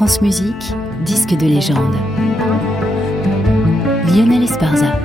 France Musique, disque de légende. Lionel Esparza.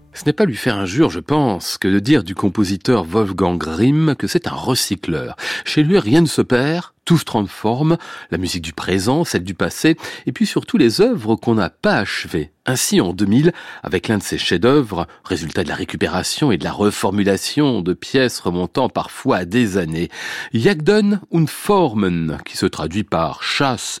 Ce n'est pas lui faire injure, je pense, que de dire du compositeur Wolfgang Grimm que c'est un recycleur. Chez lui, rien ne se perd, tout se transforme, la musique du présent, celle du passé, et puis surtout les œuvres qu'on n'a pas achevées. Ainsi, en 2000, avec l'un de ses chefs-d'œuvre, résultat de la récupération et de la reformulation de pièces remontant parfois à des années, Jagden und Formen, qui se traduit par chasse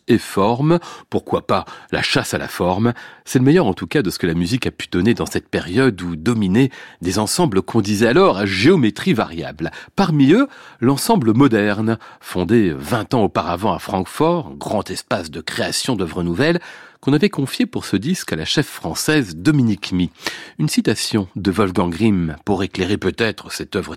et forme, pourquoi pas la chasse à la forme, c'est le meilleur en tout cas de ce que la musique a pu donner dans cette période où dominaient des ensembles qu'on disait alors à géométrie variable. Parmi eux, l'ensemble moderne, fondé 20 ans auparavant à Francfort, grand espace de création d'œuvres nouvelles, qu'on avait confié pour ce disque à la chef française Dominique Mi. Une citation de Wolfgang Grimm pour éclairer peut-être cette œuvre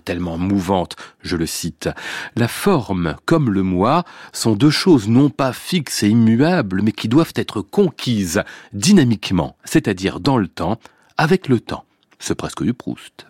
tellement mouvante, je le cite. La forme comme le moi sont deux choses non pas fixes et immuables, mais qui doivent être conquises dynamiquement, c'est-à-dire dans le temps, avec le temps. C'est presque du Proust.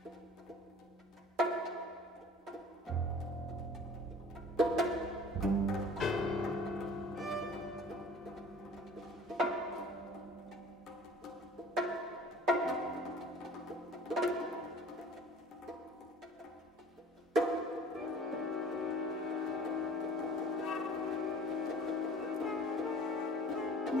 thank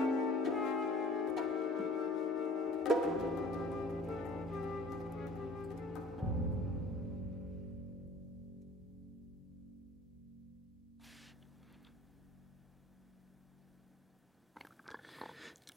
you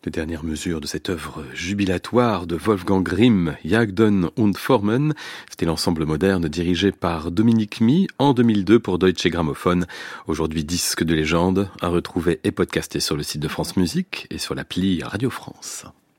Les dernières mesures de cette œuvre jubilatoire de Wolfgang Grimm, Jagden und Formen, c'était l'ensemble moderne dirigé par Dominique Mie en 2002 pour Deutsche Grammophon. Aujourd'hui disque de légende, à retrouver et podcasté sur le site de France Musique et sur l'appli Radio France.